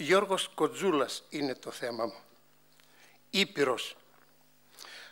Γιώργος Κοτζούλας είναι το θέμα μου. Ήπειρος.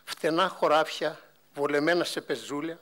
Φτενά χωράφια, βολεμένα σε πεζούλια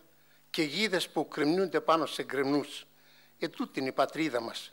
και γίδες που κρεμνούνται πάνω σε γκρεμνούς. Ετούτη είναι η πατρίδα μας.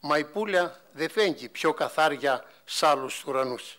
Μα η πουλια δεν φέγγει πιο καθάρια σ' άλλους ουρανούς.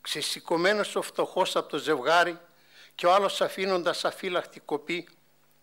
Ξεσηκωμένος ο φτωχός από το ζευγάρι και ο άλλος αφήνοντας αφύλαχτη κοπή,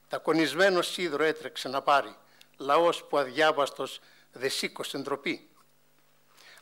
τακονισμένο σίδρο έτρεξε να πάρει, λαός που αδιάβαστος δε σήκωσε ντροπή.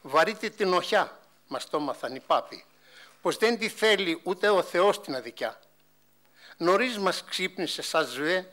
Βαρύτε την οχιά, μας το μάθαν οι πάποι, πως δεν τη θέλει ούτε ο Θεός την αδικιά. Νωρίς μας ξύπνησε σαν ζουέ,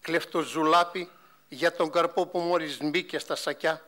κλεφτοζουλάπη, για τον καρπό που μόλις μπήκε στα σακιά.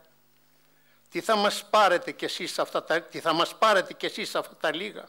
Τι θα μας πάρετε κι εσείς αυτά τα, τι θα μας πάρετε κι εσείς αυτά τα λίγα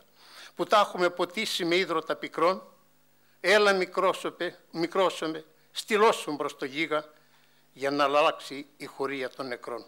που τα έχουμε ποτίσει με ίδρωτα πικρών; Έλα μικρόσωπε, μικρόσωπε, στυλώσουν προς το γίγα για να αλλάξει η χωρία των νεκρών.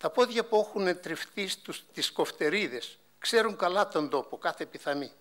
Τα πόδια που έχουν τριφτεί στους, τις κοφτερίδες ξέρουν καλά τον τόπο, κάθε πιθαμή.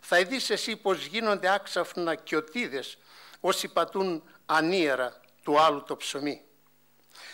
Θα ειδείς εσύ πως γίνονται άξαφνα κοιοτίδες όσοι πατούν ανίερα του άλλου το ψωμί.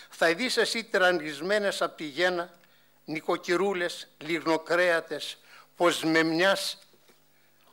Θα ειδείς εσύ τρανισμένες από τη γένα, νοικοκυρούλες, λιγνοκρέατες, πως με μιας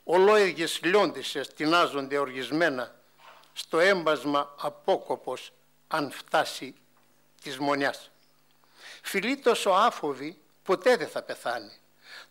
ολόιδιες λιόντισες τεινάζονται οργισμένα στο έμπασμα απόκοπος αν φτάσει της μονιάς. Φιλίτος ο άφοβη ποτέ δεν θα πεθάνει.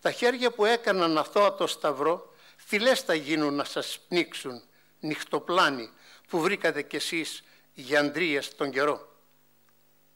Τα χέρια που έκαναν αυτό το σταυρό θυλές θα γίνουν να σας πνίξουν νυχτοπλάνοι που βρήκατε κι εσείς γιαντρίες τον καιρό.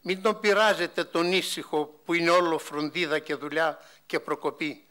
Μην τον πειράζετε τον ήσυχο που είναι όλο φροντίδα και δουλειά και προκοπή.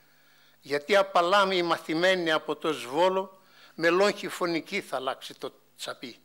Γιατί απαλάμει η μαθημένη από το σβόλο με λόγχη φωνική θα αλλάξει το τσαπί.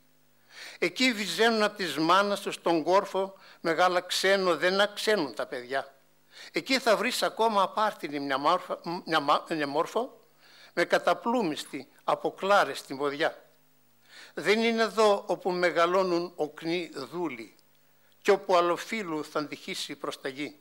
Εκεί βυζένουν από τις μάνας τους στον κόρφο μεγάλα ξένο δεν αξένουν τα παιδιά. Εκεί θα βρεις ακόμα απάρτηνη μια, μόρφα, μια, μόρφο με καταπλούμιστη από κλάρες στην ποδιά. Δεν είναι εδώ όπου μεγαλώνουν οκνοί δούλοι και όπου αλλοφύλου θα αντιχήσει προς τα γη.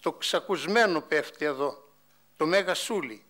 Το ξακουσμένο πέφτει εδώ, το μέγα σούλι,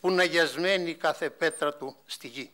που ναγιασμένη κάθε πέτρα του στη γη.